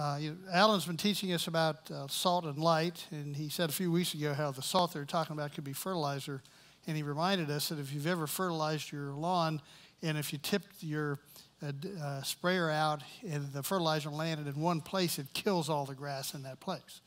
Uh, you Alan's been teaching us about uh, salt and light, and he said a few weeks ago how the salt they're talking about could be fertilizer. And he reminded us that if you've ever fertilized your lawn, and if you tipped your uh, uh sprayer out and the fertilizer landed in one place, it kills all the grass in that place.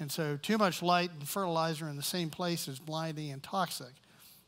And so, too much light and fertilizer in the same place is blinding and toxic.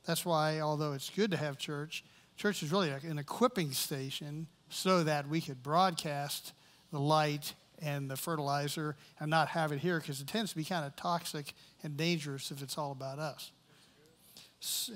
That's why, although it's good to have church, church is really an equipping station so that we could broadcast the light and the fertilizer and not have it here because it tends to be kind of toxic and dangerous if it's all about us.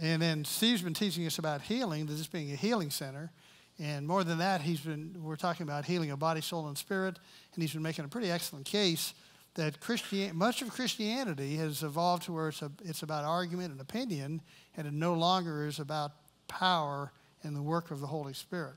And then Steve's been teaching us about healing, this being a healing center. And more than that, he's been, we're talking about healing of body, soul, and spirit. And he's been making a pretty excellent case that Christian, much of Christianity has evolved to where it's, a, it's about argument and opinion, and it no longer is about power and the work of the Holy Spirit.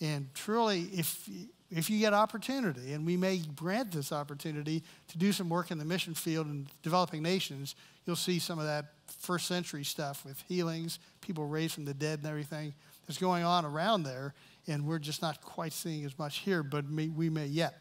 And truly, if if you get opportunity, and we may grant this opportunity to do some work in the mission field in developing nations, you'll see some of that first century stuff with healings, people raised from the dead, and everything that's going on around there. And we're just not quite seeing as much here, but we may yet.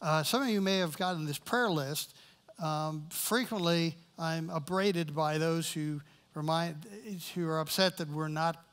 Uh, some of you may have gotten this prayer list. Um, frequently, I'm upbraided by those who remind, who are upset that we're not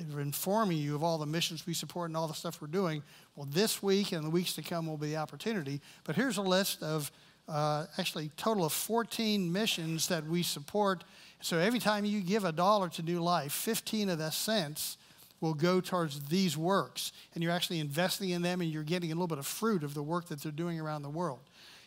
informing you of all the missions we support and all the stuff we're doing. Well, this week and the weeks to come will be the opportunity. But here's a list of uh, actually total of 14 missions that we support. So every time you give a dollar to New Life, 15 of the cents will go towards these works. And you're actually investing in them and you're getting a little bit of fruit of the work that they're doing around the world.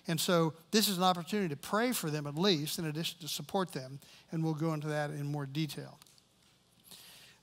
And so this is an opportunity to pray for them at least, in addition to support them. And we'll go into that in more detail.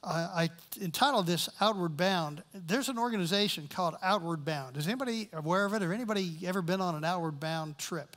I entitled this Outward Bound. There's an organization called Outward Bound. Is anybody aware of it? Or anybody ever been on an Outward Bound trip?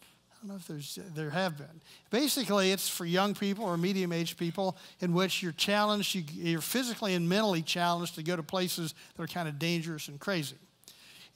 I don't know if there's, there have been. Basically, it's for young people or medium aged people in which you're challenged, you're physically and mentally challenged to go to places that are kind of dangerous and crazy.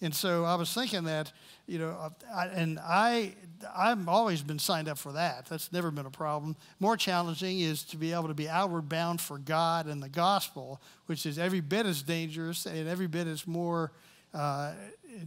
And so I was thinking that, you know, I, and I, I've always been signed up for that. That's never been a problem. More challenging is to be able to be outward bound for God and the gospel, which is every bit as dangerous and every bit as more uh,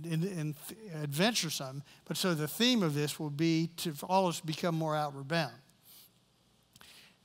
in, in adventuresome. But so the theme of this will be to always become more outward bound.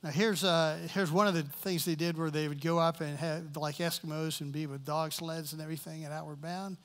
Now, here's, uh, here's one of the things they did where they would go up and have, like Eskimos, and be with dog sleds and everything and outward bound.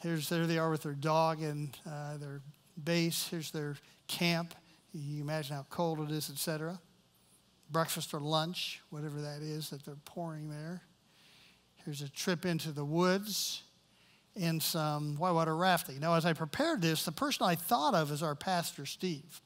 Here's, there they are with their dog and uh, their base. Here's their camp. You imagine how cold it is, etc. Breakfast or lunch, whatever that is that they're pouring there. Here's a trip into the woods and some whitewater rafting. Now, as I prepared this, the person I thought of is our pastor, Steve.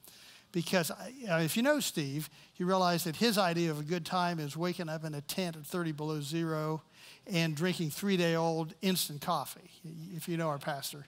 Because uh, if you know Steve, you realize that his idea of a good time is waking up in a tent at 30 below zero and drinking three day old instant coffee, if you know our pastor.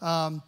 Um,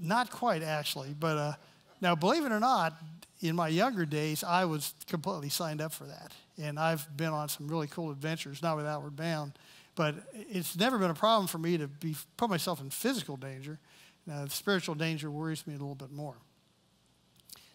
not quite, actually, but uh, now, believe it or not, in my younger days, I was completely signed up for that. And I've been on some really cool adventures, not with Outward Bound, but it's never been a problem for me to be, put myself in physical danger. Now, the spiritual danger worries me a little bit more.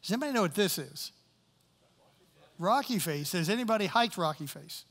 Does anybody know what this is? Rocky Face. Has anybody hiked Rocky Face?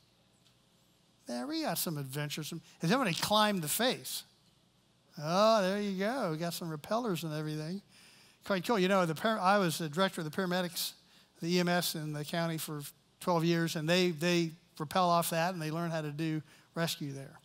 There, we got some adventures. Has anybody climbed the face? Oh, there you go. We got some rappellers and everything. Quite cool. You know, the I was the director of the paramedics, the EMS in the county for 12 years, and they, they rappel off that and they learn how to do rescue there.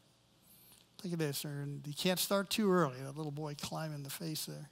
Look at this. And you can't start too early. That little boy climbing the face there.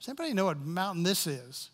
Does anybody know what mountain this is?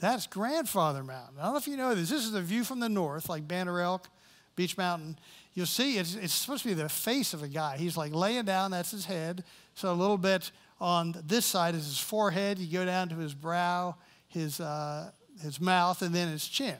That's Grandfather Mountain. I don't know if you know this. This is a view from the north, like Banner Elk, Beech Mountain. You'll see it's, it's supposed to be the face of a guy. He's like laying down, that's his head. So a little bit on this side is his forehead. You go down to his brow, his, uh, his mouth, and then his chin.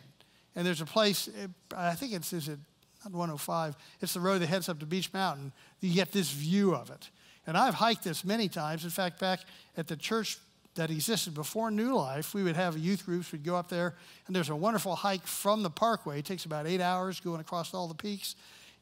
And there's a place, I think it's, is it not 105, it's the road that heads up to Beech Mountain. You get this view of it. And I've hiked this many times. In fact, back at the church that existed before New Life, we would have youth groups, we'd go up there, and there's a wonderful hike from the parkway. It takes about eight hours going across all the peaks,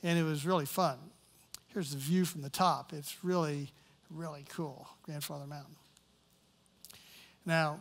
and it was really fun. Here's the view from the top. It's really, really cool, Grandfather Mountain. Now,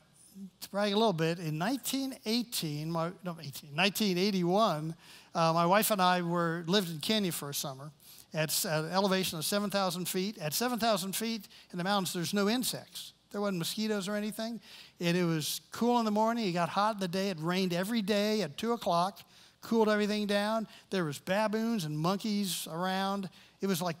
to brag a little bit, in 1918, my, no, 18, 1981, uh, my wife and I were lived in Kenya for a summer at an elevation of 7,000 feet. At 7,000 feet in the mountains, there's no insects. There wasn't mosquitoes or anything. And it was cool in the morning. It got hot in the day. It rained every day at 2 o'clock, cooled everything down. There was baboons and monkeys around. It was like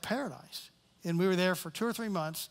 paradise. And we were there for two or three months.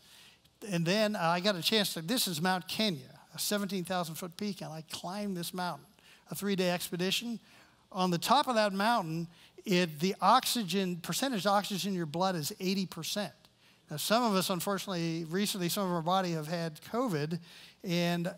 And then I got a chance to, this is Mount Kenya, a 17,000 foot peak, and I climbed this mountain, a three day expedition. On the top of that mountain, it, the oxygen, percentage of oxygen in your blood is 80%. Now, some of us, unfortunately, recently, some of our body have had COVID. And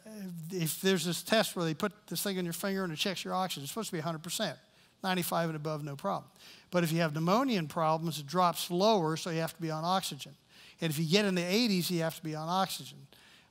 if there's this test where they put this thing on your finger and it checks your oxygen, it's supposed to be 100%. 95 and above, no problem. But if you have pneumonia problems, it drops lower, so you have to be on oxygen. And if you get in the 80s, you have to be on oxygen.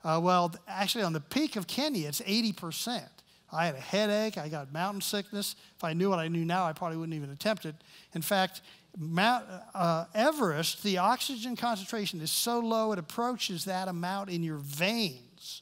Uh, well, actually, on the peak of Kenya, it's 80%. I had a headache. I got mountain sickness. If I knew what I knew now, I probably wouldn't even attempt it. In fact, Mount uh, Everest, the oxygen concentration is so low it approaches that amount in your veins.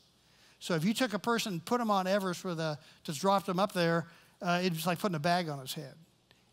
So if you took a person and put them on Everest with a, just dropped them up there, uh, it was like putting a bag on his head.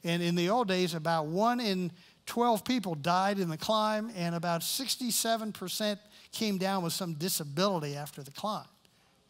And in the old days, about one in 12 people died in the climb, and about 67% came down with some disability after the climb.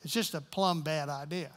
It's just a plumb bad idea.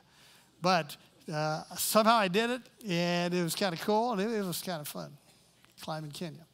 But uh, somehow I did it, and it was kind of cool, and it, it was kind of fun climbing Kenya.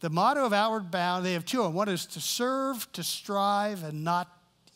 The motto of Outward Bound, they have two. One is to serve, to strive, and not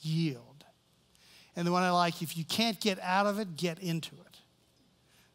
yield. And the one I like, if you can't get out of it, get into it.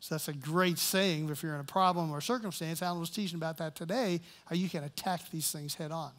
So that's a great saying if you're in a problem or circumstance. Alan was teaching about that today, how you can attack these things head on.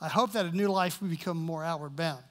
I hope that in new life we become more outward bound.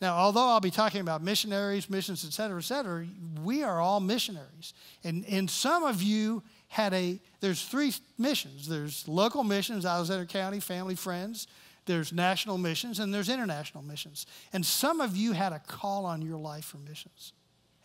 Now, although I'll be talking about missionaries, missions, et cetera, et cetera, we are all missionaries. And, and some of you had a, there's three missions. There's local missions, Alexander County, family, friends. There's national missions, and there's international missions. And some of you had a call on your life for missions,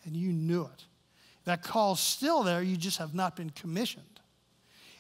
and you knew it. That call's still there, you just have not been commissioned.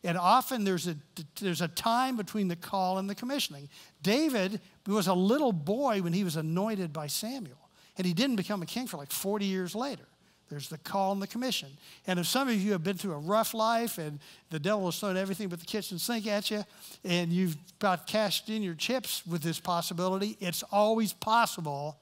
And often there's a, there's a time between the call and the commissioning. David was a little boy when he was anointed by Samuel, and he didn't become a king for like 40 years later. There's the call and the commission. And if some of you have been through a rough life and the devil has thrown everything but the kitchen sink at you, and you've got cashed in your chips with this possibility, it's always possible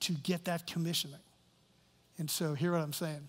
to get that commissioning. And so, hear what I'm saying.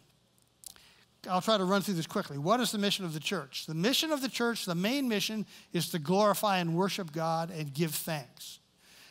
I'll try to run through this quickly. What is the mission of the church? The mission of the church, the main mission, is to glorify and worship God and give thanks.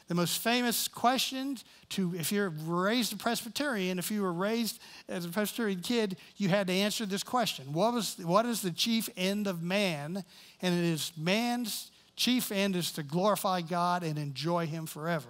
The most famous question to, if you're raised a Presbyterian, if you were raised as a Presbyterian kid, you had to answer this question What, was, what is the chief end of man? And it is man's chief end is to glorify God and enjoy Him forever.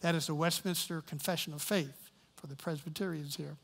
That is the Westminster Confession of Faith for the Presbyterians here.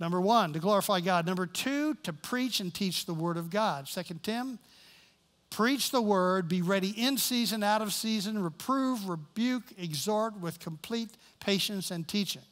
Number one, to glorify God. Number two, to preach and teach the Word of God. Second Tim, preach the Word, be ready in season, out of season, reprove, rebuke, exhort with complete patience and teaching.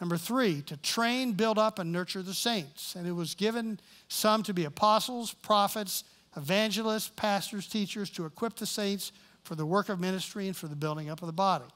Number three, to train, build up, and nurture the saints. And it was given some to be apostles, prophets, evangelists, pastors, teachers, to equip the saints for the work of ministry and for the building up of the body.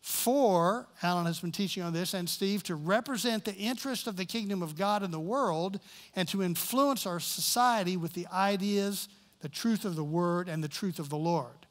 Four, Alan has been teaching on this, and Steve, to represent the interest of the kingdom of God in the world and to influence our society with the ideas, the truth of the word, and the truth of the Lord.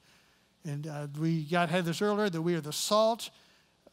And uh, we got had this earlier that we are the salt,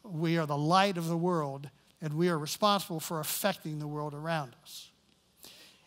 we are the light of the world, and we are responsible for affecting the world around us.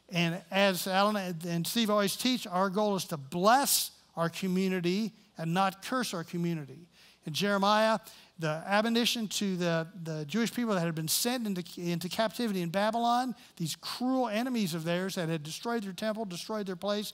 And as Alan and Steve always teach, our goal is to bless our community and not curse our community. In Jeremiah, the admonition to the, the Jewish people that had been sent into, into captivity in Babylon, these cruel enemies of theirs that had destroyed their temple, destroyed their place.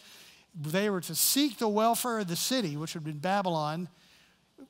They were to seek the welfare of the city, which had been Babylon.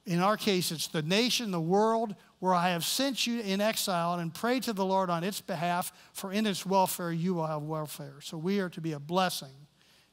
In our case, it's the nation, the world, where I have sent you in exile and pray to the Lord on its behalf, for in its welfare you will have welfare. So we are to be a blessing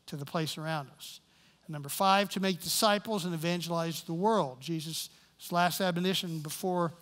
to the place around us. And number five, to make disciples and evangelize the world. Jesus his last admonition before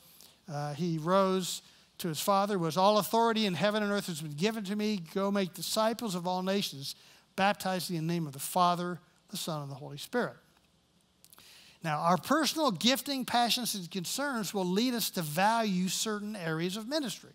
uh, he rose to his Father was All authority in heaven and earth has been given to me. Go make disciples of all nations, baptizing in the name of the Father, the Son, and the Holy Spirit. Now, our personal gifting, passions, and concerns will lead us to value certain areas of ministry.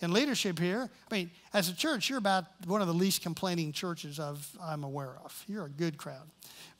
In leadership here, I mean, as a church, you're about one of the least complaining churches I've, I'm aware of. You're a good crowd.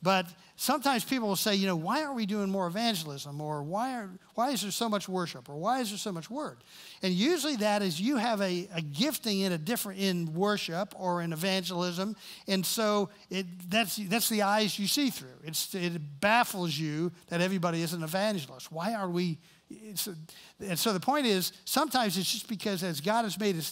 But sometimes people will say, you know, why aren't we doing more evangelism? Or why, are, why is there so much worship? Or why is there so much word? And usually that is you have a, a gifting in a different in worship or in evangelism. And so it, that's, that's the eyes you see through. It's, it baffles you that everybody is an evangelist. Why are we a, and so the point is, sometimes it's just because as God has made us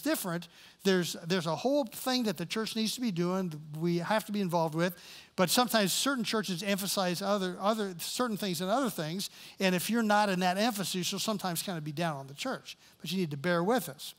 different, there's, there's a whole thing that the church needs to be doing, we have to be involved with. But sometimes certain churches emphasize other, other certain things and other things. And if you're not in that emphasis, you'll sometimes kind of be down on the church. But you need to bear with us.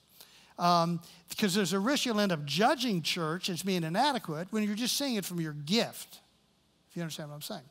Um, because there's a risk you'll end up judging church as being inadequate when you're just seeing it from your gift. If you understand what I'm saying.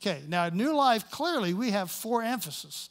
Okay, now at New Life, clearly we have four emphases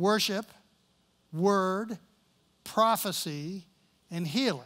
worship, word, prophecy, and healing.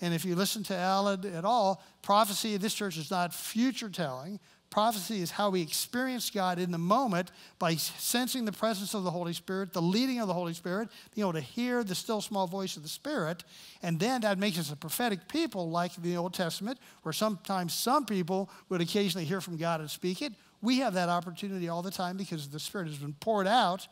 And if you listen to Alan at all, prophecy this church is not future telling. Prophecy is how we experience God in the moment by sensing the presence of the Holy Spirit, the leading of the Holy Spirit, being able to hear the still small voice of the Spirit. And then that makes us a prophetic people like the Old Testament, where sometimes some people would occasionally hear from God and speak it. We have that opportunity all the time because the Spirit has been poured out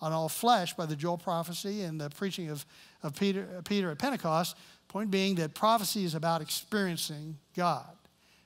on all flesh by the Joel prophecy and the preaching of, of Peter, Peter at Pentecost. Point being that prophecy is about experiencing God.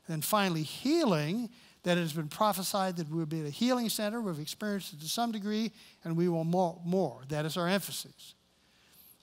And then finally, healing, that it has been prophesied that we'll be at a healing center. We've experienced it to some degree, and we will more. more. That is our emphasis.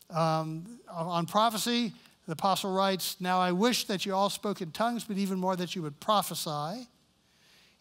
Um, on prophecy, the apostle writes, Now I wish that you all spoke in tongues, but even more that you would prophesy.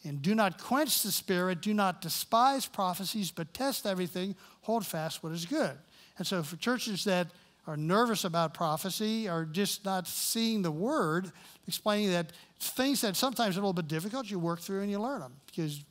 And do not quench the spirit, do not despise prophecies, but test everything, hold fast what is good. And so, for churches that are nervous about prophecy are just not seeing the word, explaining that things that sometimes are a little bit difficult, you work through and you learn them because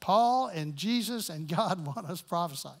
Paul and Jesus and God want us prophesying.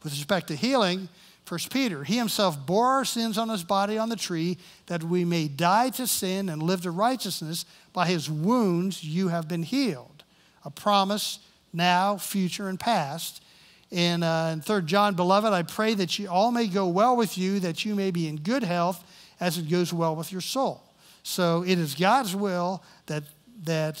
With respect to healing, First Peter, he himself bore our sins on his body on the tree that we may die to sin and live to righteousness. By his wounds you have been healed. A promise now, future, and past. And uh, in 3 John, beloved, I pray that you all may go well with you, that you may be in good health as it goes well with your soul. So it is God's will that, that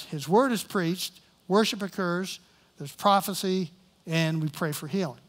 his word is preached, worship occurs, there's prophecy, and we pray for healing.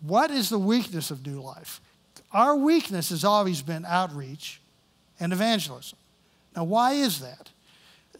What is the weakness of New Life? Our weakness has always been outreach and evangelism. Now, why is that?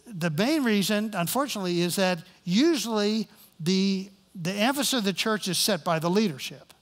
The main reason, unfortunately, is that usually the, the emphasis of the church is set by the leadership.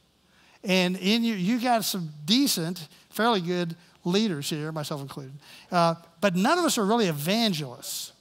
And in you, you got some decent, fairly good leaders here, myself included. Uh, but none of us are really evangelists.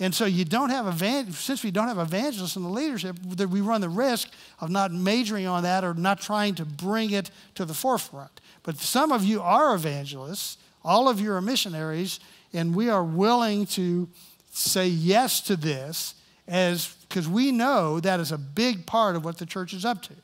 And so you don't have evan- since we don't have evangelists in the leadership, that we run the risk of not majoring on that or not trying to bring it to the forefront. But some of you are evangelists, all of you are missionaries, and we are willing to say yes to this as because we know that is a big part of what the church is up to.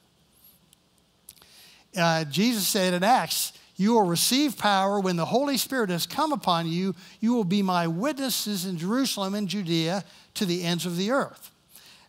Uh, Jesus said in Acts, you will receive power when the Holy Spirit has come upon you. You will be my witnesses in Jerusalem and Judea to the ends of the earth.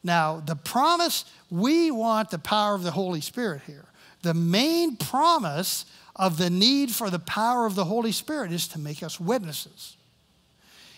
Now, the promise, we want the power of the Holy Spirit here. The main promise of the need for the power of the Holy Spirit is to make us witnesses.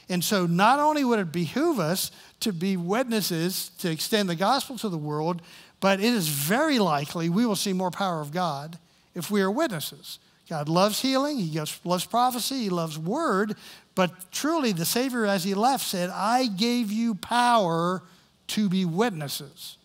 And so, not only would it behoove us to be witnesses to extend the gospel to the world, but it is very likely we will see more power of God if we are witnesses. God loves healing, He loves prophecy, He loves word, but truly the Savior, as He left, said, I gave you power to be witnesses.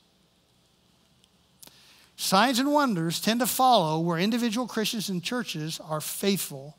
Signs and wonders tend to follow where individual Christians and churches are faithful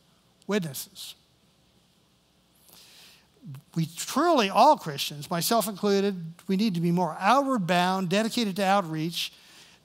witnesses. We truly, all Christians, myself included, we need to be more outward bound, dedicated to outreach,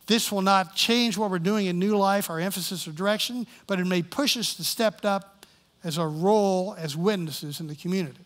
this will not change what we're doing in New Life, our emphasis or direction, but it may push us to step up as our role as witnesses in the community.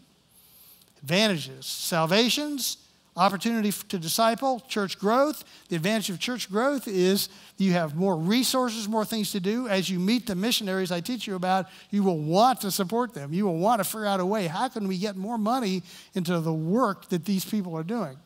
Advantages salvations, opportunity to disciple, church growth. The advantage of church growth is you have more resources, more things to do. As you meet the missionaries I teach you about, you will want to support them. You will want to figure out a way how can we get more money into the work that these people are doing.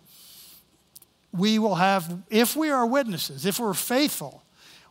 We will have, if we are witnesses, if we're faithful,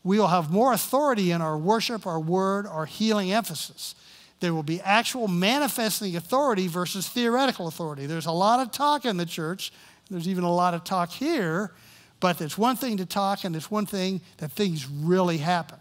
we will have more authority in our worship, our word, our healing emphasis. There will be actual manifesting authority versus theoretical authority. There's a lot of talk in the church, there's even a lot of talk here, but it's one thing to talk and it's one thing that things really happen.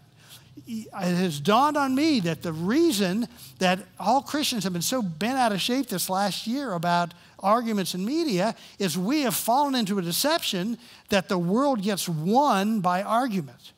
It has dawned on me that the reason that all Christians have been so bent out of shape this last year about arguments in media is we have fallen into a deception that the world gets won by argument.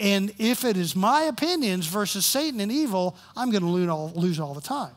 And if it is my opinions versus Satan and evil, I'm going to lose all, lose all the time.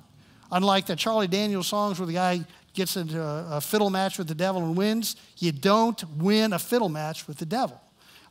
Unlike the Charlie Daniels songs where the guy gets into a, a fiddle match with the devil and wins, you don't win a fiddle match with the devil.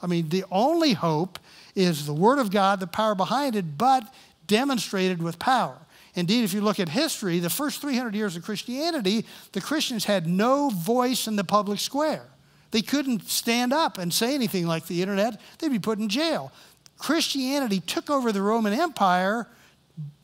I mean, the only hope is the Word of God, the power behind it, but demonstrated with power. Indeed, if you look at history, the first 300 years of Christianity, the Christians had no voice in the public square. They couldn't stand up and say anything like the internet, they'd be put in jail. Christianity took over the Roman Empire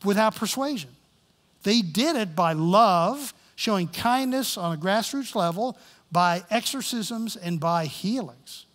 without persuasion. They did it by love, showing kindness on a grassroots level, by exorcisms, and by healings.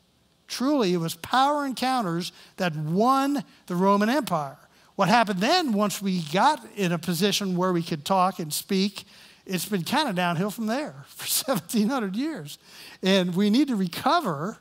Truly, it was power encounters that won the Roman Empire. What happened then, once we got in a position where we could talk and speak, it's been kind of downhill from there for 1,700 years. And we need to recover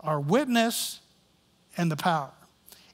our witness and the power.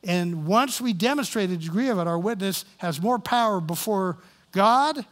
And once we demonstrate the degree of it, our witness has more power before God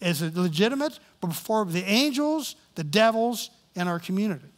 as a legitimate, but before the angels, the devils, and our community.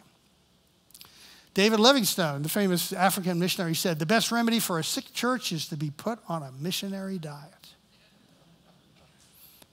David Livingstone, the famous African missionary, said the best remedy for a sick church is to be put on a missionary diet.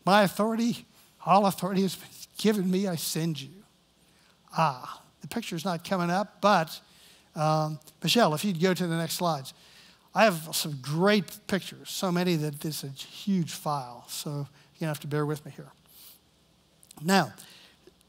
My authority, all authority has been given me, I send you. Ah, the picture's not coming up, but um, Michelle, if you'd go to the next slides. I have some great pictures, so many that it's a huge file, so you're going to have to bear with me here. Now,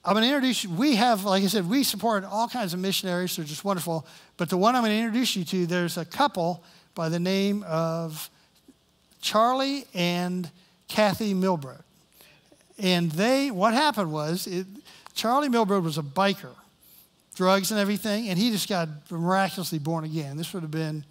I'm going to introduce you. We have, like I said, we support all kinds of missionaries. They're just wonderful. But the one I'm going to introduce you to, there's a couple by the name of Charlie and Kathy Milbrode. And they, what happened was, it, Charlie Milbrode was a biker, drugs and everything, and he just got miraculously born again. This would have been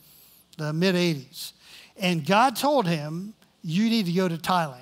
the mid 80s. And God told him, You need to go to Thailand.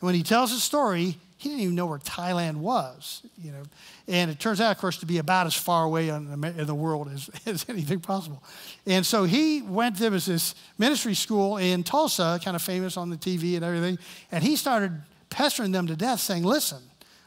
And when he tells the story, he didn't even know where Thailand was, you know. And it turns out, of course, to be about as far away in the world as, as anything possible. And so he went, there was this ministry school in Tulsa, kind of famous on the TV and everything. And he started pestering them to death, saying, listen,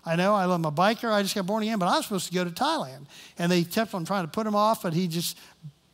I know I'm a biker, I just got born again, but I'm supposed to go to Thailand. And they kept on trying to put him off, but he just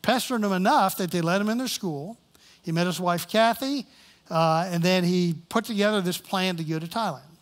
pestered them enough that they let him in their school. He met his wife, Kathy, uh, and then he put together this plan to go to Thailand.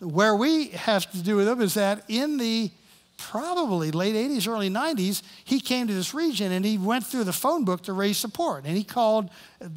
Where we have to do with him is that in the probably late 80s, early 90s, he came to this region and he went through the phone book to raise support. And he called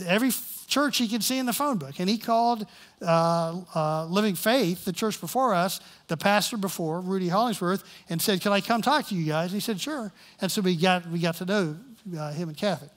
every church he could see in the phone book. And he called uh, uh, Living Faith, the church before us, the pastor before, Rudy Hollingsworth, and said, Can I come talk to you guys? And he said, Sure. And so we got, we got to know uh, him and Kathy.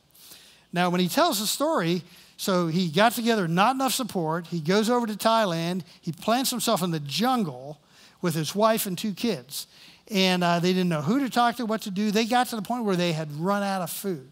Now, when he tells the story, so he got together not enough support. He goes over to Thailand. He plants himself in the jungle with his wife and two kids. And uh, they didn't know who to talk to, what to do. They got to the point where they had run out of food.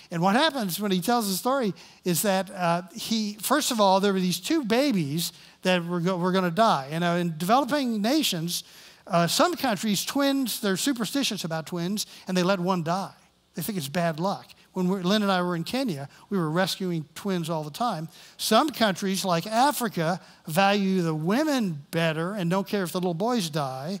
And what happens when he tells the story is that uh, he, first of all, there were these two babies that were, go, were going to die. And uh, in developing nations, uh, some countries, twins, they're superstitious about twins, and they let one die. They think it's bad luck when Lynn and I were in Kenya, we were rescuing twins all the time. Some countries, like Africa, value the women better and don't care if the little boys die.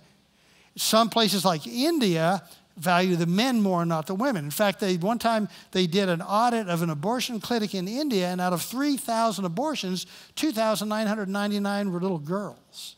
Some places, like India, value the men more, not the women. In fact, they, one time they did an audit of an abortion clinic in India, and out of 3,000 abortions, 2,999 were little girls.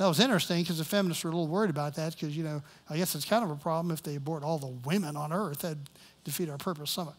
That was interesting because the feminists were a little worried about that because, you know, I guess it's kind of a problem if they abort all the women on earth. That'd defeat our purpose somewhat.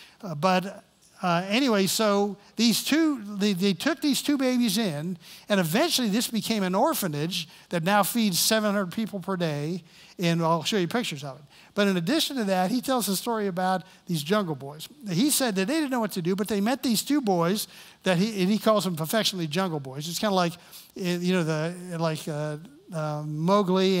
Uh, but uh, anyway, so these two, they, they took these two babies in, and eventually this became an orphanage that now feeds 700 people per day, and I'll show you pictures of it. But in addition to that, he tells a story about these jungle boys. He said that they didn't know what to do, but they met these two boys that he, and he calls them affectionately jungle boys. It's kind of like, eh, you know, the, like uh, uh, Mowgli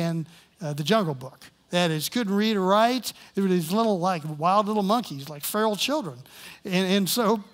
and uh, The Jungle Book. That is, couldn't read or write. They were these little, like, wild little monkeys, like feral children. And, and so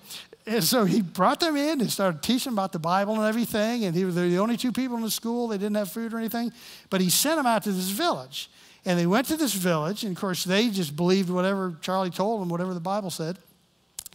and so he brought them in and started teaching about the Bible and everything. And they were the only two people in the school. They didn't have food or anything. But he sent them out to this village. And they went to this village. And of course, they just believed whatever Charlie told them, whatever the Bible said.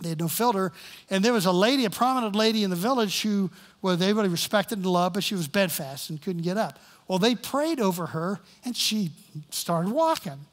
They had no filter. And there was a lady, a prominent lady in the village who was everybody respected and loved, but she was bedfast and couldn't get up. Well, they prayed over her and she started walking.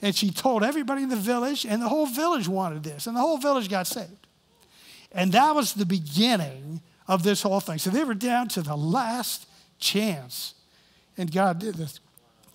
And she told everybody in the village, and the whole village wanted this. And the whole village got saved. And that was the beginning of this whole thing. So they were down to the last chance. And God did this.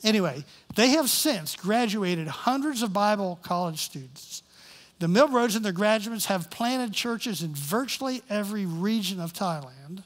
Anyway, they have since graduated hundreds of Bible college students. The Millroads and their graduates have planted churches in virtually every region of Thailand.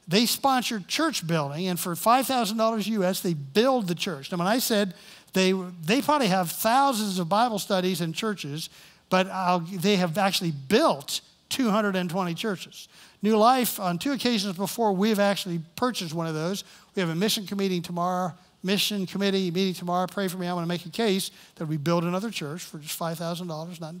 They sponsor church building, and for $5,000 US, they build the church. Now, when I said they, they probably have thousands of Bible studies and churches, but I'll, they have actually built 220 churches. New Life, on two occasions before, we've actually purchased one of those. We have a mission committee tomorrow, mission committee meeting tomorrow. Pray for me. I want to make a case that we build another church for just $5,000, nothing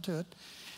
to it.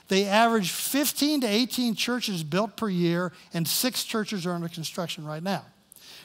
They average 15 to 18 churches built per year, and six churches are under construction right now.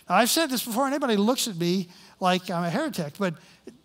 Now, I've said this before, and anybody looks at me like I'm a heretic, but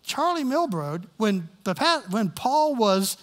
Charlie Milbrode, when, the, when Paul was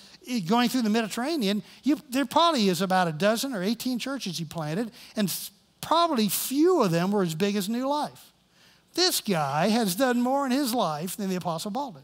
going through the Mediterranean, you, there probably is about a dozen or 18 churches he planted, and probably few of them were as big as New Life. This guy has done more in his life than the Apostle Paul did.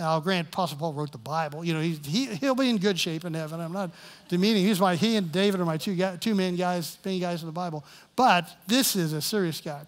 Now, grant Apostle Paul wrote the Bible. You know, he, he, he'll be in good shape in heaven. I'm not demeaning. He's my, he and David are my two, two main guys, main guys in the Bible. But this is a serious guy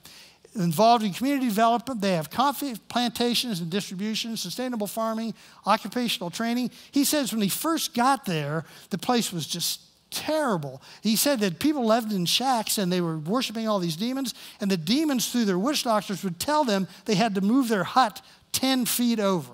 involved in community development. They have coffee plantations and distribution, sustainable farming, occupational training. He says when he first got there, the place was just terrible. He said that people lived in shacks and they were worshiping all these demons, and the demons, through their witch doctors, would tell them they had to move their hut 10 feet over.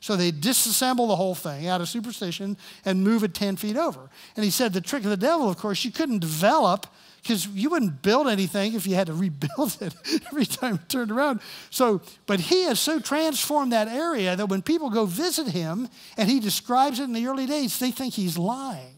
So they disassemble the whole thing out of superstition and move it 10 feet over. And he said the trick of the devil, of course, you couldn't develop because you wouldn't build anything if you had to rebuild it every time it turned around. So, but he has so transformed that area that when people go visit him and he describes it in the early days, they think he's lying.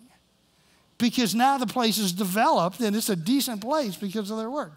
Because now the place is developed and it's a decent place because of their work.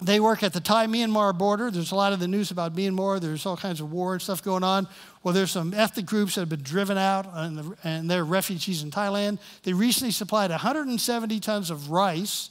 They work at the Thai Myanmar border. There's a lot of the news about Myanmar. There's all kinds of war and stuff going on. Well, there's some ethnic groups that have been driven out and, the, and they're refugees in Thailand. They recently supplied 170 tons of rice,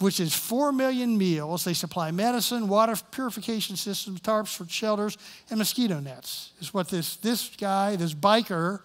which is 4 million meals. They supply medicine, water purification systems, tarps for shelters, and mosquito nets. Is what this, this guy, this biker,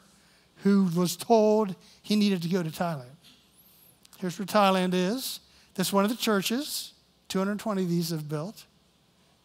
who was told he needed to go to Thailand. Here's where Thailand is. This is one of the churches. 220 of these have built.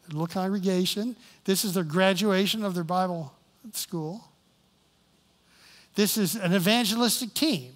A little congregation. This is their graduation of their Bible school. This is an evangelistic team.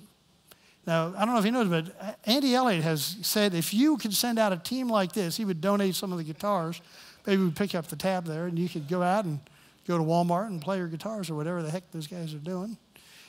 Now, I don't know if you know, but Andy Elliott has said if you could send out a team like this, he would donate some of the guitars. Maybe we'd pick up the tab there and you could go out and go to Walmart and play your guitars or whatever the heck those guys are doing.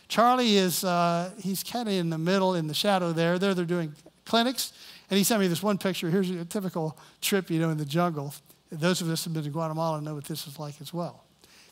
Charlie is, uh, he's kind of in the middle, in the shadow there. There they're doing clinics. And he sent me this one picture. Here's a typical trip, you know, in the jungle. Those of us who have been to Guatemala know what this is like as well.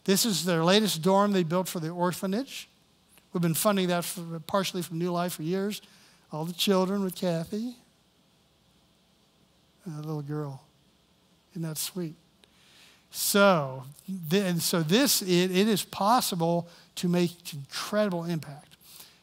This is their latest dorm they built for the orphanage. We've been funding that for, partially from New Life for years. All the children with Kathy. And a little girl. Isn't that sweet? So, and so this, it, it is possible to make incredible impact.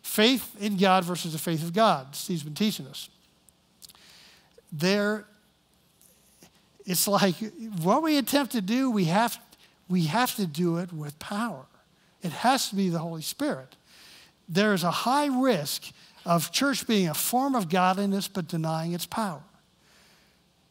Faith in God versus the faith of God. Steve's been teaching us there, it's like what we attempt to do, we have, we have to do it with power. It has to be the Holy Spirit. There is a high risk of church being a form of godliness but denying its power.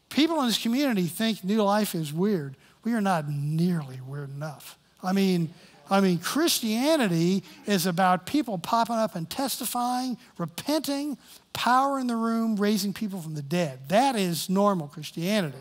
People in this community think New Life is weird. We are not nearly weird enough. I mean, I mean, Christianity is about people popping up and testifying, repenting, power in the room, raising people from the dead. That is normal Christianity.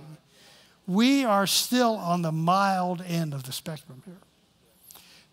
We are still on the mild end of the spectrum here.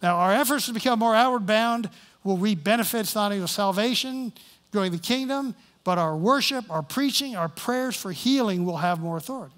Now, our efforts to become more outward bound will reap benefits not only of salvation, growing the kingdom, but our worship, our preaching, our prayers for healing will have more authority.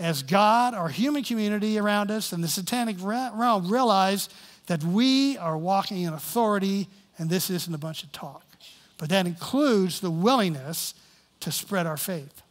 As God, our human community around us, and the satanic realm realize that we are walking in authority and this isn't a bunch of talk. But that includes the willingness to spread our faith.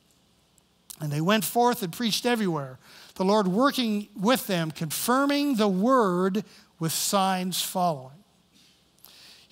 And they went forth and preached everywhere, the Lord working with them, confirming the word with signs following.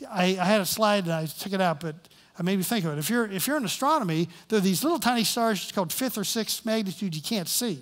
I, I had a slide and I took it out, but I think of it. If you're, if you're in astronomy, there are these little tiny stars called fifth or sixth magnitude you can't see.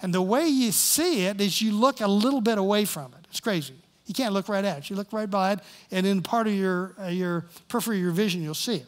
And the way you see it is you look a little bit away from it. It's crazy. You can't look right at it. You look right by it, and in part of your, uh, your periphery of your vision, you'll see it.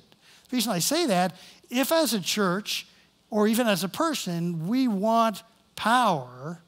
The reason I say that, if as a church or even as a person, we want power,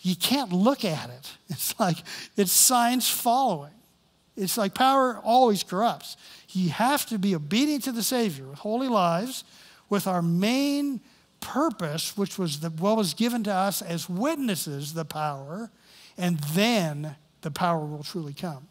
you can't look at it. It's like it's signs following. It's like power always corrupts. You have to be obedient to the Savior with holy lives, with our main purpose, which was the, what was given to us as witnesses, the power, and then the power will truly come.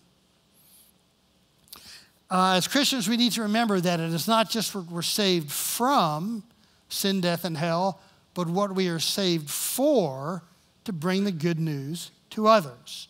Uh, as Christians, we need to remember that it is not just what we're saved from sin, death, and hell, but what we are saved for to bring the good news to others.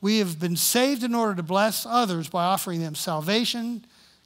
We have been saved in order to bless others by offering them salvation,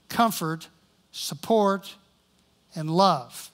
comfort, support, and love.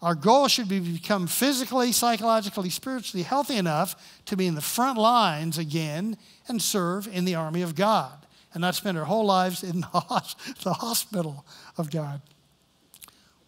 Our goal should be to become physically, psychologically, spiritually healthy enough to be in the front lines again and serve in the army of God and not spend our whole lives in the hospital of God.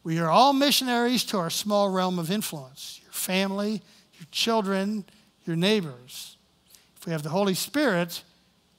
We are all missionaries to our small realm of influence your family, your children, your neighbors. If we have the Holy Spirit,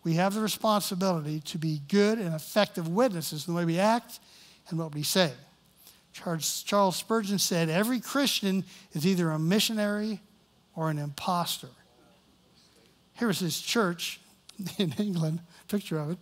we have the responsibility to be good and effective witnesses in the way we act and what we say. Charles Spurgeon said, Every Christian is either a missionary or an impostor. Here is his church in England, picture of it.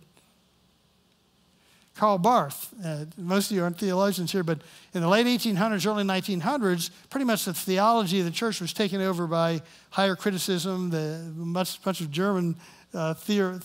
Karl Barth, uh, most of you aren't theologians here, but in the late 1800s, early 1900s, pretty much the theology of the church was taken over by higher criticism, the much, much of German uh, theologian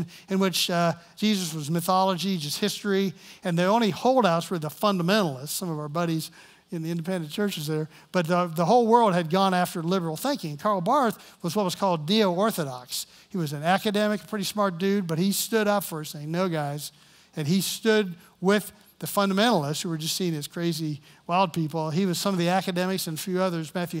in which uh, Jesus was mythology, just history, and the only holdouts were the fundamentalists, some of our buddies in the independent churches there. But the, the whole world had gone after liberal thinking. Karl Barth was what was called neo orthodox. He was an academic, pretty smart dude, but he stood up for saying, no, guys. And he stood with the fundamentalists who were just seen as crazy wild people. He was some of the academics and a few others, Matthew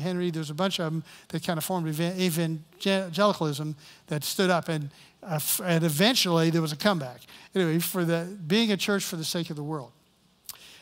Henry, there's a bunch of them that kind of formed evangelicalism that stood up. And, uh, and eventually there was a comeback. Anyway, for the, being a church for the sake of the world.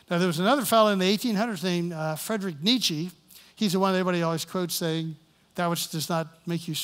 Now, there was another fellow in the 1800s named uh, Friedrich Nietzsche. He's the one everybody always quotes saying, that which does not make you,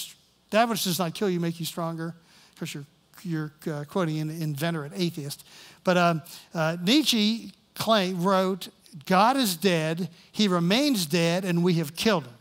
that which does not kill you make you stronger. Because you're, you're uh, quoting an inveterate atheist. But um, uh, Nietzsche claimed, wrote, God is dead, he remains dead, and we have killed him.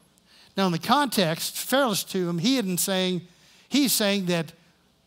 Now, in the context, fairness to him, he isn't saying, he's saying that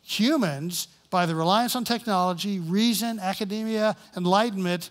humans, by the reliance on technology, reason, academia, enlightenment,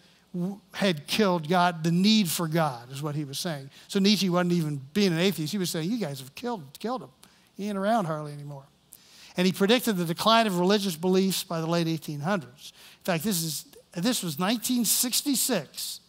had killed God, the need for God is what he was saying. So Nietzsche wasn't even being an atheist. He was saying, You guys have killed, killed him. He ain't around hardly anymore. And he predicted the decline of religious beliefs by the late 1800s. In fact, this, is, this was 1966,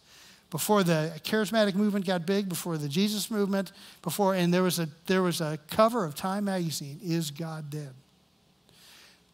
before the charismatic movement got big, before the Jesus movement, before, and there was a, there was a cover of Time magazine, Is God Dead?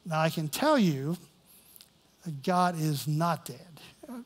Now, I can tell you that God is not dead. In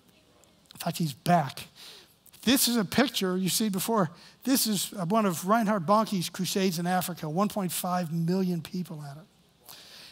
fact, he's back. This is a picture you see before. This is one of Reinhard Bonnke's crusades in Africa, 1.5 million people at it.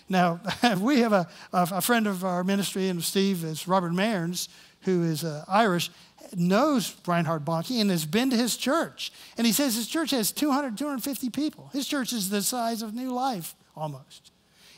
Now, we have a, a, friend of our ministry, and Steve is Robert Mearns, who is uh, Irish, knows Reinhard Bonnke and has been to his church. And he says his church has 200, 250 people. His church is the size of New Life almost.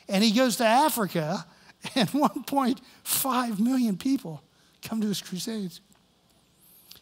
And he goes to Africa, and 1.5 million people come to his crusades.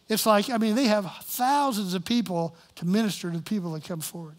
It's like, I mean, they have thousands of people to minister to the people that come forward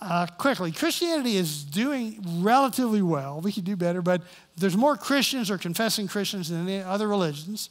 uh, quickly. Christianity is doing relatively well. We could do better, but there's more Christians or confessing Christians than any other religions.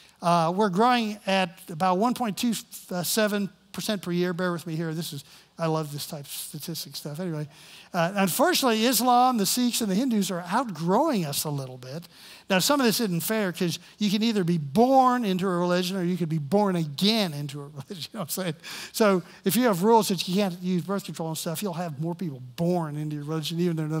Uh, we're growing at about 1.27% 5% per year. Bear with me here. This is, I love this type of statistic stuff. Anyway, uh, unfortunately, Islam, the Sikhs, and the Hindus are outgrowing us a little bit. Now, some of this isn't fair because you can either be born into a religion or you could be born again into a religion. You know what I'm saying? So if you have rules that you can't use birth control and stuff, you'll have more people born into your religion even though they're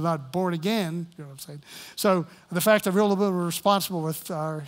not born again. You know what I'm saying? So the fact that we're a little bit responsible with our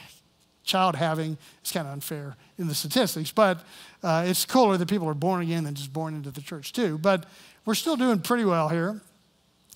child having is kind of unfair in the statistics, but uh, it's cooler that people are born again than just born into the church too. But we're still doing pretty well here.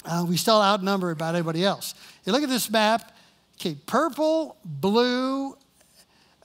Uh, we still outnumber about everybody else. You look at this map, okay, purple, blue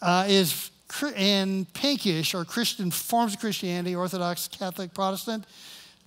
uh, is and pinkish are Christian forms of Christianity, Orthodox, Catholic, Protestant.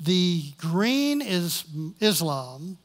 The green is Islam.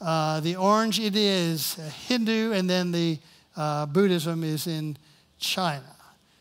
Uh, the orange it is Hindu, and then the uh, Buddhism is in China.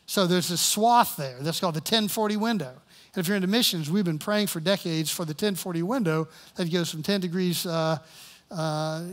So there's a swath there. That's called the 1040 window. And if you're into missions, we've been praying for decades for the 1040 window that goes from 10 degrees, uh, uh,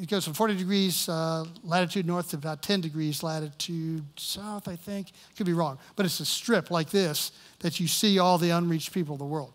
it goes from 40 degrees uh, latitude north to about 10 degrees latitude south, I think. Could be wrong. But it's a strip like this that you see all the unreached people of the world.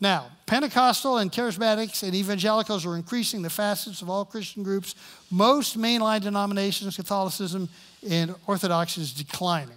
Now, Pentecostal and charismatics and evangelicals are increasing the facets of all Christian groups. Most mainline denominations, Catholicism and Orthodoxy is declining.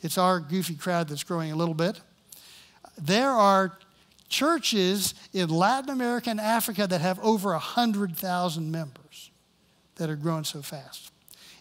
It's our goofy crowd that's growing a little bit. There are churches in Latin America and Africa that have over 100,000 members that are growing so fast.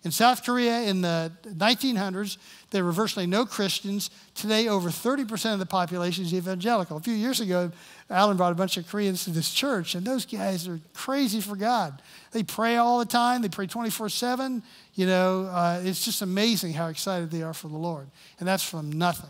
In South Korea in the 1900s, there were virtually no Christians. Today, over 30% of the population is evangelical. A few years ago, Alan brought a bunch of Koreans to this church, and those guys are crazy for God. They pray all the time, they pray 24 7. You know, uh, it's just amazing how excited they are for the Lord. And that's from nothing.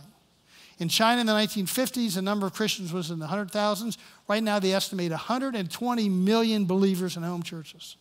In China in the 1950s, the number of Christians was in the hundred thousands. Right now, they estimate 120 million believers in home churches.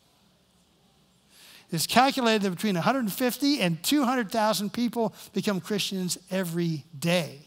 It's calculated that between 150 and 200,000 people become Christians every day.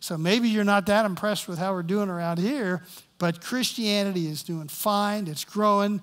So maybe you're not that impressed with how we're doing around here, but Christianity is doing fine, it's growing.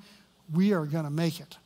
We are going to make it.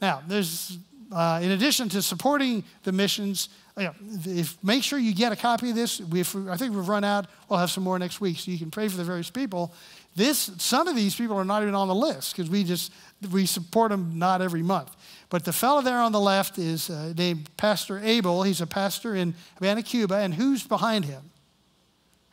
Now, there's, uh, in addition to supporting the missions, if, make sure you get a copy of this. If we, I think we've run out. We'll have some more next week, so you can pray for the various people. This, some of these people are not even on the list because we just we support them not every month. But the fellow there on the left is uh, named Pastor Abel. He's a pastor in Havana, Cuba, and who's behind him?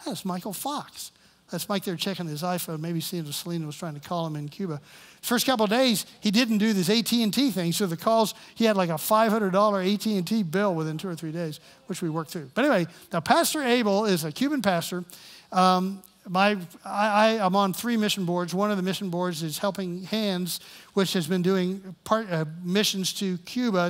That's Michael Fox. That's Mike there checking his iPhone, maybe seeing if Selena was trying to call him in Cuba. First couple of days, he didn't do this AT&T thing, so the calls, he had like a $500 AT&T bill within two or three days, which we worked through. But anyway, now Pastor Abel is a Cuban pastor. Um, my, I, I, am on three mission boards. One of the mission boards is Helping Hands, which has been doing part, uh, missions to Cuba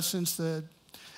since the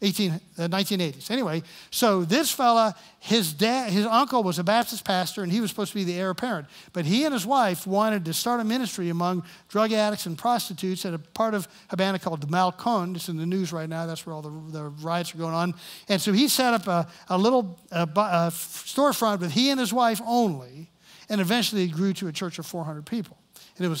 18, uh, 1980s. Anyway, so this fella, his dad, his uncle was a Baptist pastor, and he was supposed to be the heir apparent. But he and his wife wanted to start a ministry among drug addicts and prostitutes at a part of Havana called Malecón. It's in the news right now. That's where all the, the riots are going on. And so he set up a, a little a, a storefront with he and his wife only, and eventually it grew to a church of 400 people and it was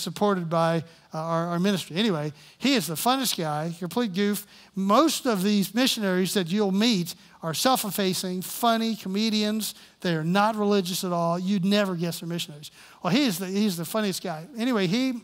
supported by uh, our, our, ministry. Anyway, he is the funnest guy, complete goof. Most of these missionaries that you'll meet are self effacing, funny comedians. They are not religious at all. You'd never guess they're missionaries. Well, he is the, he's the funniest guy. Anyway, he,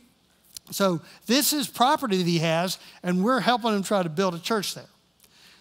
so this is property that he has, and we're helping him try to build a church there.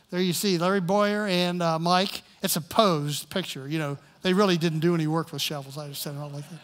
There you see Larry Boyer and uh, Mike. It's a posed picture. You know, they really didn't do any work with shovels. I just said it all like that.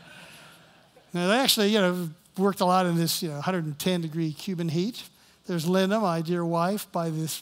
Now, they actually, you know, worked a lot in this you know, 110 degree Cuban heat. There's Linda, my dear wife, by this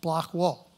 block wall.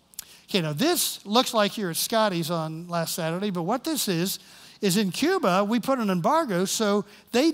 Okay, now this looks like you're at Scotty's on last Saturday, but what this is, is in Cuba, we put an embargo, so they,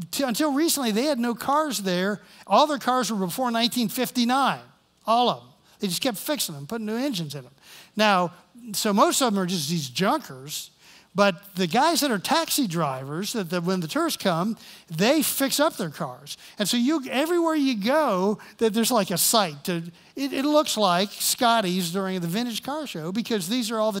until recently, they had no cars there. All their cars were before 1959, all of them. They just kept fixing them, putting new engines in them. Now, so most of them are just these junkers but the guys that are taxi drivers, that when the tourists come, they fix up their cars. And so you, everywhere you go, that there's like a site. To, it, it looks like Scotty's during the vintage car show because these are all the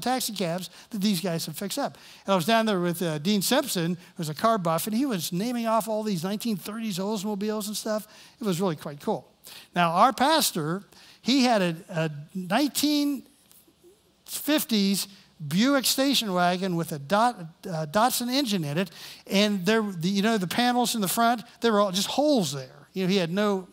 taxi cabs that these guys have fixed up. And I was down there with uh, Dean Simpson, who's a car buff, and he was naming off all these 1930s Oldsmobiles and stuff. It was really quite cool. Now, our pastor, he had a, a 1950s Buick station wagon with a Dot, uh, Datsun engine in it, and there, the, you know, the panels in the front, there were all just holes there. You know, he had no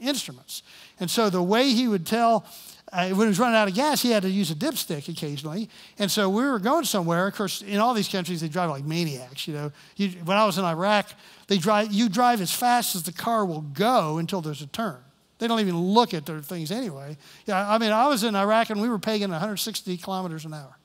instruments, and so the way he would tell. Uh, when he was running out of gas, he had to use a dipstick occasionally. And so we were going somewhere. Of course, in all these countries, they drive like maniacs. You know, you, when I was in Iraq, they drive. You drive as fast as the car will go until there's a turn. They don't even look at their things anyway. Yeah, I mean, I was in Iraq and we were pegging 160 kilometers an hour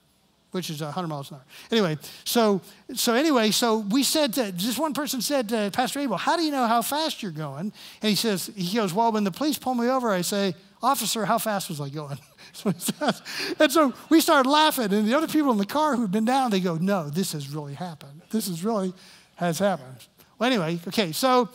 which is 100 miles an hour. Anyway, so so anyway, so we said to just one person said to Pastor Abel, "How do you know how fast you're going?" And he says, he goes, "Well, when the police pull me over, I say, officer, how fast was I going?" and so we started laughing, and the other people in the car who'd been down, they go, "No, this has really happened. This is really has happened." Well, anyway, okay, so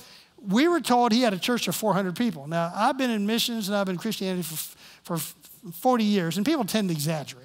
we were told he had a church of 400 people. Now, I've been in missions and I've been in Christianity for, for 40 years, and people tend to exaggerate.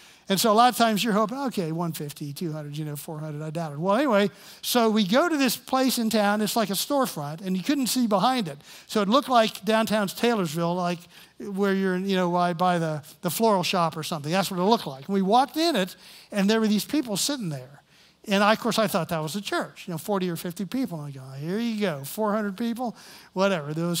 And so a lot of times you're hoping, okay, 150, 200, you know, 400, I doubt it. Well, anyway, so we go to this place in town. It's like a storefront, and you couldn't see behind it. So it looked like downtown's Taylorsville, like where you're, you know, why by the, the floral shop or something. That's what it looked like. And we walked in it, and there were these people sitting there. And I, of course, I thought that was a church, you know, 40 or 50 people. And I go, here you go, 400 people, whatever. There was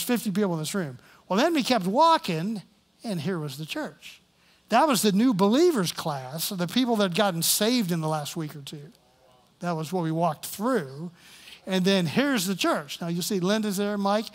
50 people in this room. Well, then we kept walking, and here was the church. That was the new believers class, the people that had gotten saved in the last week or two. That was what we walked through. And then here's the church. Now you see Linda's there, Mike.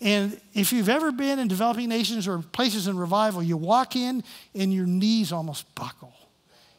And if you've ever been in developing nations or places in revival, you walk in and your knees almost buckle.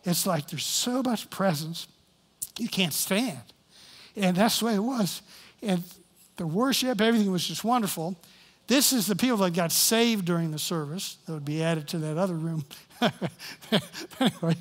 It's like there's so much presence, you can't stand. And that's the way it was. And the worship, everything was just wonderful. This is the people that got saved during the service that would be added to that other room anyway,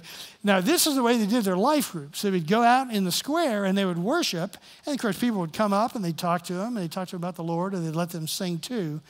now this is the way they did their life groups. They would go out in the square and they would worship, and of course people would come up and they'd talk to them and they'd talk to them about the Lord and they'd let them sing too,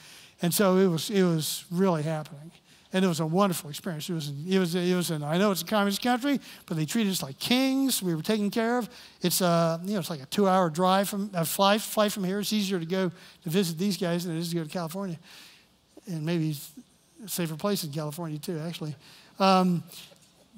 and so it was it was really happening, and it was a wonderful experience. It was it was it was an I know it's a communist country, but they treated us like kings. We were taken care of. It's a you know it's like a two-hour drive from a flight flight from here. It's easier to go to visit these guys than it is to go to California, and maybe a safer place in California too, actually. Um,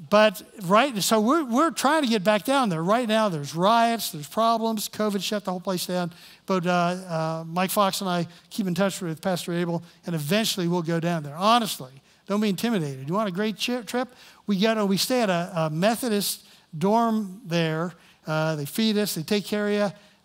but right, so we're, we're trying to get back down there. Right now, there's riots, there's problems. COVID shut the whole place down. But uh, uh, Mike Fox and I keep in touch with Pastor Abel, and eventually we'll go down there. Honestly, don't be intimidated. You want a great trip? We go we stay at a, a Methodist dorm there. Uh, they feed us, they take care of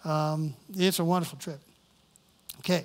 you. Um, it's a wonderful trip. Okay.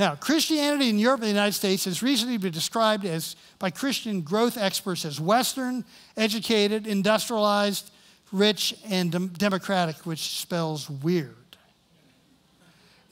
Now, Christianity in Europe and the United States has recently been described as, by Christian growth experts as Western, educated, industrialized, rich, and dem- democratic, which spells weird.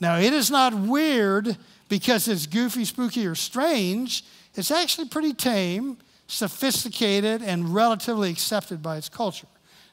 Now, it is not weird because it's goofy, spooky, or strange. It's actually pretty tame, sophisticated, and relatively accepted by its culture.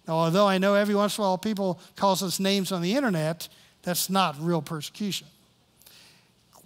Now, although I know every once in a while people calls us names on the internet, that's not real persecution.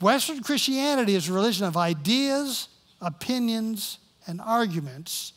Western Christianity is a religion of ideas, opinions, and arguments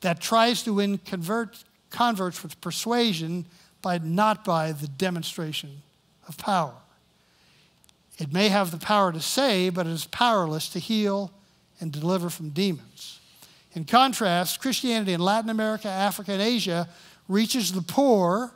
that tries to win convert, converts with persuasion, but not by the demonstration of power. It may have the power to save, but it is powerless to heal and deliver from demons. In contrast, Christianity in Latin America, Africa, and Asia reaches the poor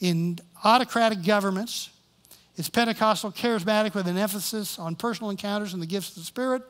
in autocratic governments it's Pentecostal, charismatic with an emphasis on personal encounters and the gifts of the Spirit,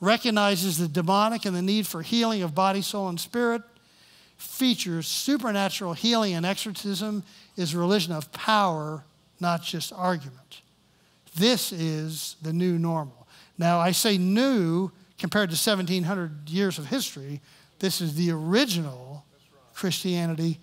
recognizes the demonic and the need for healing of body, soul, and spirit, features supernatural healing and exorcism, is a religion of power, not just argument. This is the new normal. Now, I say new compared to 1700 years of history. This is the original Christianity.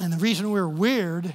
And the reason we're weird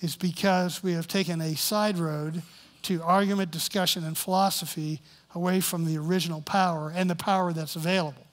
is because we have taken a side road to argument, discussion, and philosophy away from the original power and the power that's available.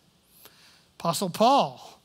Apostle Paul,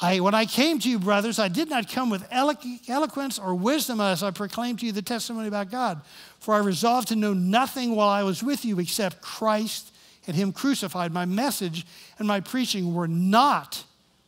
I, when I came to you, brothers, I did not come with eloquence or wisdom as I proclaimed to you the testimony about God. For I resolved to know nothing while I was with you except Christ and Him crucified. My message and my preaching were not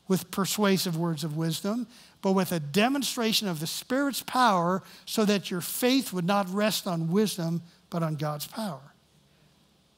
with persuasive words of wisdom but with a demonstration of the Spirit's power so that your faith would not rest on wisdom, but on God's power.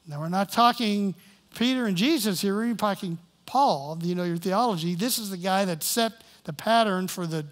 Now, we're not talking Peter and Jesus here, we're talking Paul, you know your theology, this is the guy that set the pattern for the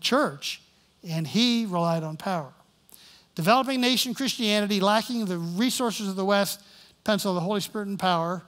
church, and he relied on power. Developing nation Christianity, lacking the resources of the West, depends on the Holy Spirit and power.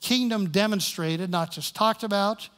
Kingdom demonstrated, not just talked about.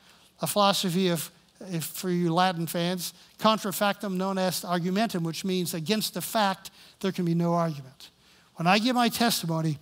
A philosophy of, if for you Latin fans, contra factum non est argumentum, which means against the fact there can be no argument. When I give my testimony,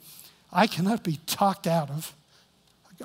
I cannot be talked out of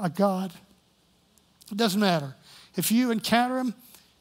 a God. It doesn't matter. If you encounter him,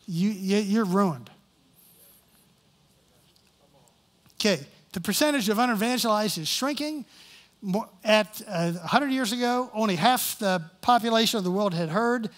you, you're ruined. Okay, the percentage of unevangelized is shrinking. At uh, 100 years ago, only half the population of the world had heard.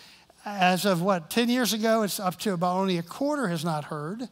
As of what, 10 years ago, it's up to about only a quarter has not heard.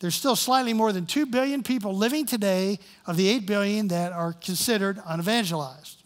There's still slightly more than 2 billion people living today of the 8 billion that are considered unevangelized.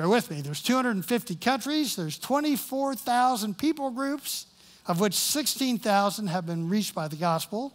Bear with me. There's 250 countries. There's 24,000 people groups, of which 16,000 have been reached by the gospel.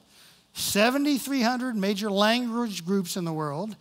7,300 major language groups in the world.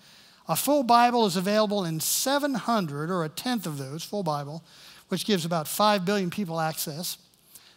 A full Bible is available in 700, or a tenth of those, full Bible, which gives about 5 billion people access.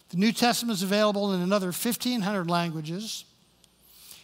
The New Testament is available in another 1,500 languages.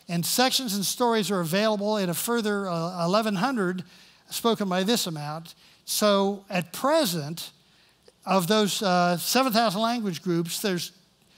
And sections and stories are available in a further uh, 1,100, spoken by this amount. So at present, of those uh, 7,000 language groups, there's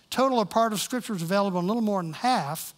total or part of scriptures available in a little more than half.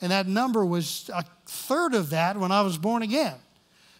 And that number was a third of that when I was born again.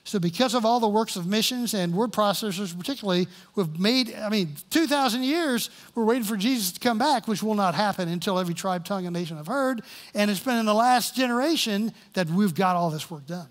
So, because of all the works of missions and word processors, particularly, we've made, I mean, 2,000 years, we're waiting for Jesus to come back, which will not happen until every tribe, tongue, and nation have heard. And it's been in the last generation that we've got all this work done.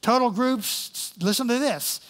Total groups, listen to this,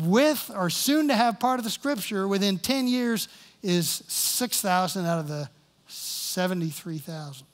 with or soon to have part of the scripture within 10 years is 6,000 out of the 73,000.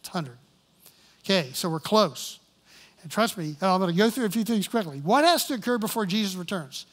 It's 100. Okay, so we're close. And trust me, I'm going to go through a few things quickly. What has to occur before Jesus returns?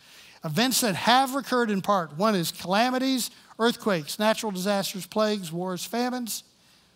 Events that have occurred in part. One is calamities, earthquakes, natural disasters, plagues, wars, famines,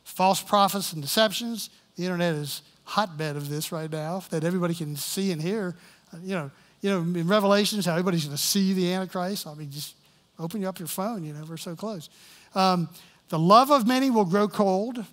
false prophets and deceptions. The internet is hotbed of this right now that everybody can see and hear. You know, you know, in Revelations, how everybody's going to see the Antichrist. I mean, just open up your phone. You know, we're so close. Um, the love of many will grow cold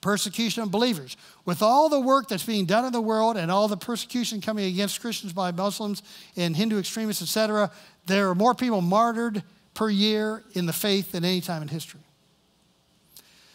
persecution of believers. With all the work that's being done in the world and all the persecution coming against Christians by Muslims and Hindu extremists, etc., there are more people martyred per year in the faith than any time in history.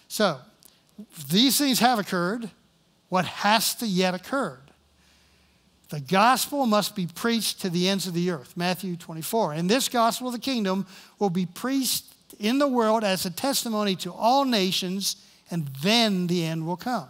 So, these things have occurred. What has to yet occur? The gospel must be preached to the ends of the earth. Matthew 24. And this gospel of the kingdom will be preached in the world as a testimony to all nations and then the end will come.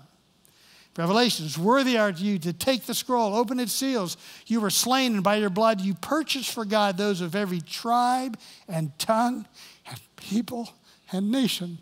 Revelations, worthy are you to take the scroll, open its seals. You were slain, and by your blood you purchased for God those of every tribe and tongue and people and nation.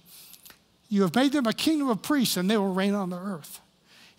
You have made them a kingdom of priests, and they will reign on the earth.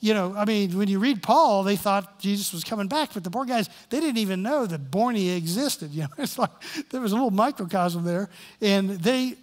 You know, I mean, when you read Paul, they thought Jesus was coming back, but the poor guys, they didn't even know that Borneo existed. You know, it's like there was a little microcosm there. And they,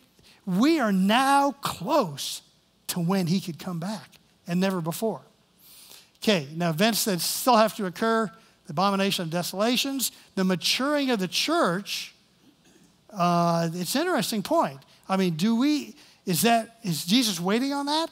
we are now close to when he could come back and never before. Okay, now events that still have to occur the abomination of desolations, the maturing of the church. Uh, it's an interesting point. I mean, do we, is that, is Jesus waiting on that?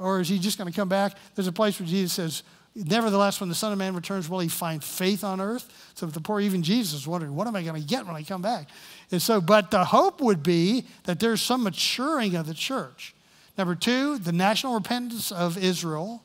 Or is he just going to come back? There's a place where Jesus says, Nevertheless, when the Son of Man returns, will he find faith on earth? So the poor, even Jesus is wondering, what am I going to get when I come back? And so, but the hope would be that there's some maturing of the church. Number two, the national repentance of Israel.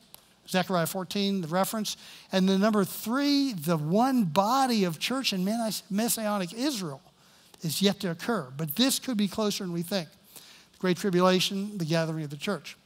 Zechariah 14, the reference. And then number three, the one body of church in Messianic Israel is yet to occur. But this could be closer than we think. The Great Tribulation, the gathering of the church.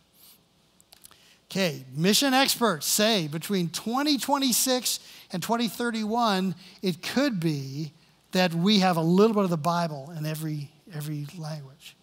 Okay, mission experts say between 2026 and 2031, it could be that we have a little bit of the Bible in every, every language.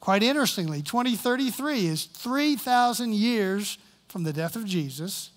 Quite interestingly, 2033 is 3,000 years from the death of Jesus,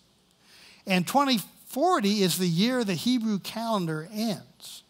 and 2040 is the year the Hebrew calendar ends.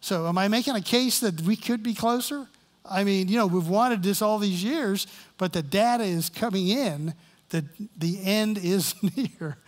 So, am I making a case that we could be closer? I mean, you know, we've wanted this all these years, but the data is coming in that the end is near,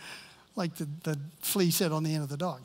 like the, the flea said on the end of the dog.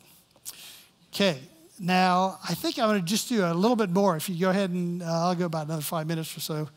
Okay, now, I think I'm going to just do a little bit more. If you go ahead and uh, I'll go about another five minutes or so.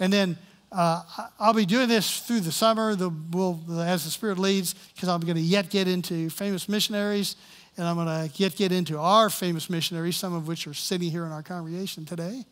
And then uh, I'll be doing this through the summer the, we'll, as the Spirit leads, because I'm going to yet get into famous missionaries, and I'm going to yet get into our famous missionaries, some of which are sitting here in our congregation today,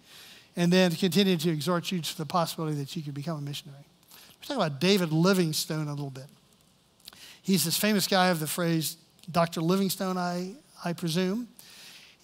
and then continue to exhort you to the possibility that you could become a missionary. Let's talk about David Livingstone a little bit. He's this famous guy of the phrase, Dr. Livingstone, I, I presume.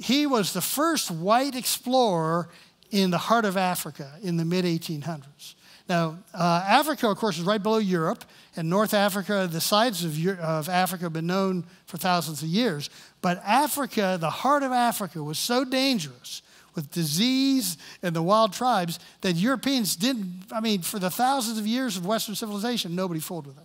He was the first white explorer in the heart of Africa in the mid 1800s. Now, uh, Africa, of course, is right below Europe, and North Africa, the sides of, of Africa have been known for thousands of years. But Africa, the heart of Africa, was so dangerous with disease and the wild tribes that Europeans didn't, I mean, for the thousands of years of Western civilization, nobody fooled with it.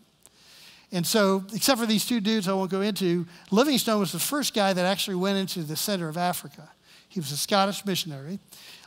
And so, except for these two dudes I won't go into, Livingstone was the first guy that actually went into the center of Africa. He was a Scottish missionary.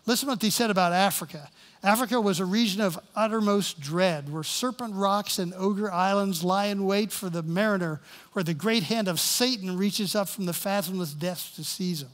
Listen to what he said about Africa. Africa was a region of uttermost dread, where serpent rocks and ogre islands lie in wait for the mariner, where the great hand of Satan reaches up from the fathomless depths to seize him.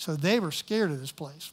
So they were scared of this place.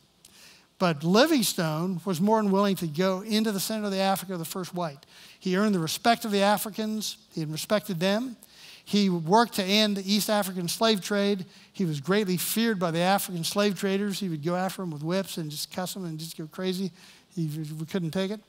But Livingstone was more than willing to go into the center of the Africa, of the first white. He earned the respect of the Africans, he had respected them. He worked to end the East African slave trade. He was greatly feared by the African slave traders. He would go after them with whips and just cuss them and just go crazy. He, we couldn't take it.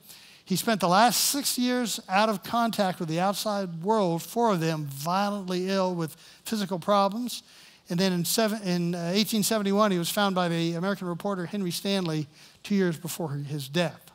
He spent the last six years out of contact with the outside world, four of them violently ill with physical problems. And then in, seven, in uh, 1871, he was found by the American reporter Henry Stanley two years before his death.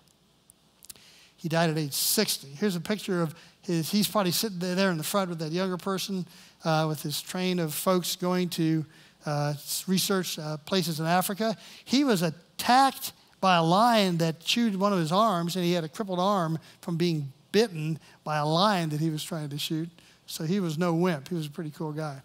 He died at age 60. Here's a picture of his, he's probably sitting there in the front with that younger person uh, with his train of folks going to uh, research uh, places in Africa. He was attacked by a lion that chewed one of his arms, and he had a crippled arm from being bitten by a lion that he was trying to shoot. So he was no wimp. He was a pretty cool guy.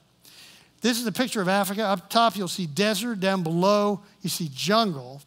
This is a picture of Africa. Up top, you'll see desert. Down below, you see jungle.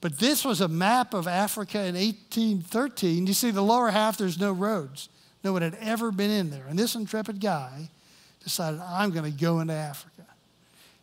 But this was a map of Africa in 1813. You see the lower half, there's no roads. No one had ever been in there. And this intrepid guy decided, I'm going to go into Africa.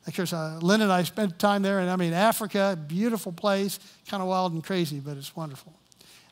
Of course, uh, Lynn and I spent time there, and I mean, Africa, beautiful place, kind of wild and crazy, but it's wonderful.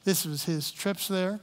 This was his trips there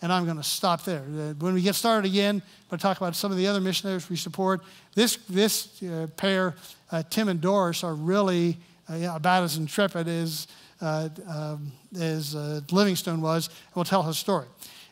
and I'm going to stop there. When we get started again, I'm going to talk about some of the other missionaries we support. This, this uh, pair, uh, Tim and Doris, are really uh, about as intrepid as, uh, um, as uh, Livingstone was, we'll tell his story.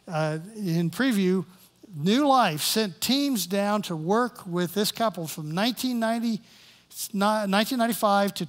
In preview, New Life sent teams down to work with this couple from 1990, 1995 to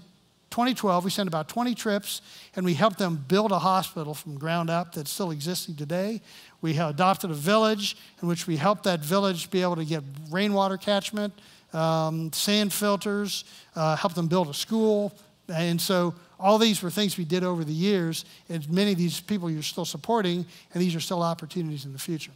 2012, we sent about 20 trips and we helped them build a hospital from ground up that's still existing today. We adopted a village in which we helped that village be able to get rainwater catchment, um, sand filters, uh, helped them build a school. And so all these were things we did over the years, and many of these people you're still supporting, and these are still opportunities in the future.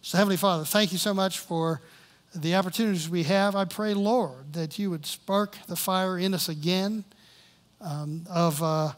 So, Heavenly Father, thank you so much for the opportunities we have, I pray, Lord, that you would spark the fire in us again um, of uh,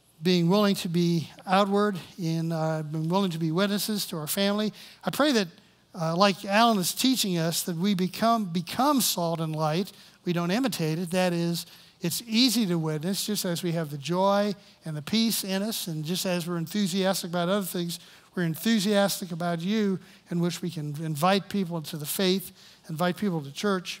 being willing to be outward, in uh, being willing to be witnesses to our family. I pray that, uh, like Alan is teaching us, that we become become salt and light. We don't imitate it. That is, it's easy to witness, just as we have the joy and the peace in us, and just as we're enthusiastic about other things we're enthusiastic about you, in which we can invite people into the faith, invite people to church.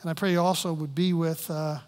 And I pray you also would be with uh,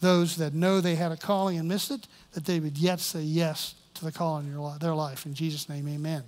those that know they had a calling and missed it, that they would yet say yes to the call in your, their life. In Jesus' name, amen.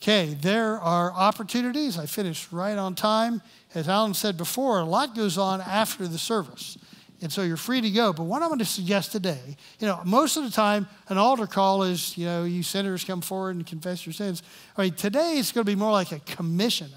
Okay, there are opportunities. I finished right on time. As Alan said before, a lot goes on after the service. And so you're free to go. But what I'm going to suggest today, you know, most of the time an altar call is, you know, you sinners come forward and confess your sins. I mean, today it's going to be more like a commissioning.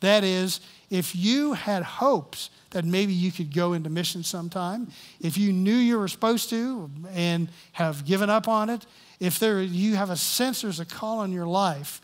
That is, if you had hopes that maybe you could go into mission sometime, if you knew you were supposed to and have given up on it, if there you have a sense there's a call in your life,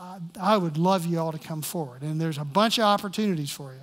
uh, I would love you all to come forward. And there's a bunch of opportunities for you.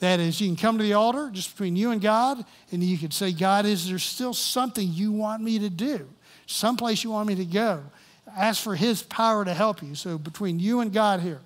That is, you can come to the altar just between you and God, and you can say, God, is there still something you want me to do? Someplace you want me to go? Ask for His power to help you. So between you and God here.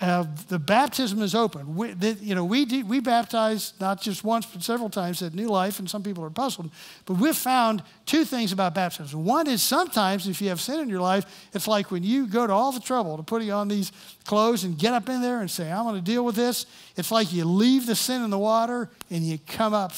Uh, the baptism is open. We, the, you know, we, do, we baptize not just once, but several times at New Life, and some people are puzzled. But we've found two things about baptism. One is sometimes if you have sin in your life, it's like when you go to all the trouble to putting on these clothes and get up in there and say, I'm going to deal with this, it's like you leave the sin in the water and you come up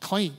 clean.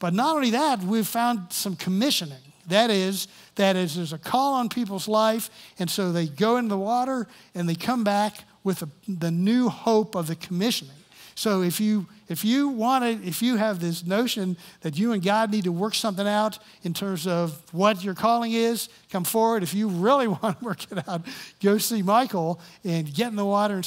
But not only that, we've found some commissioning. That is, that is, there's a call on people's life, and so they go in the water and they come back with the, new hope of the commissioning. So if you if you want to, if you have this notion that you and God need to work something out in terms of what your calling is, come forward. If you really want to work it out, go see Michael and get in the water and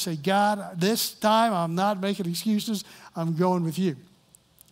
say, God, this time I'm not making excuses. I'm going with you.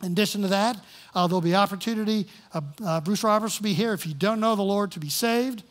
In addition to that, uh, there'll be opportunity. Uh, uh, Bruce Roberts will be here if you don't know the Lord to be saved,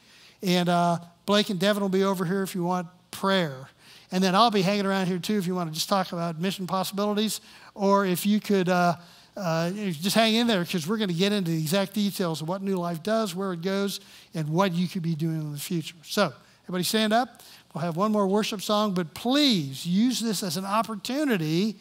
and uh, Blake and Devin will be over here if you want prayer. And then I'll be hanging around here too if you want to just talk about mission possibilities, or if you could uh, uh, just hang in there because we're going to get into the exact details of what New Life does, where it goes, and what you could be doing in the future. So, everybody stand up. We'll have one more worship song, but please use this as an opportunity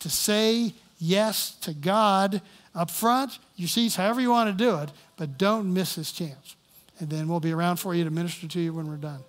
to say yes to God up front, your seats, however you want to do it, but don't miss this chance. And then we'll be around for you to minister to you when we're done.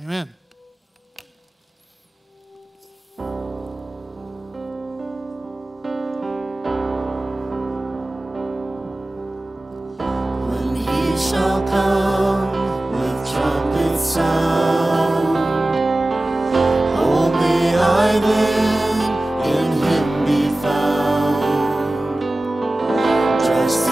Amen.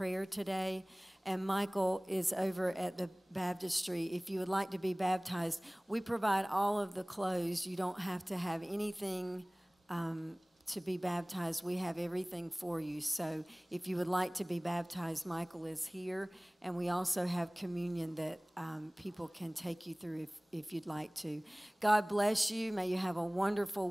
Prayer today. And Michael is over at the baptistry. If you would like to be baptized, we provide all of the clothes. You don't have to have anything um, to be baptized. We have everything for you. So if you would like to be baptized, Michael is here. And we also have communion that um, people can take you through if, if you'd like to. God bless you. May you have a wonderful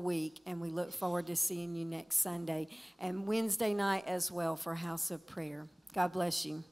week. And we look forward to seeing you next Sunday and Wednesday night as well for House of Prayer. God bless you.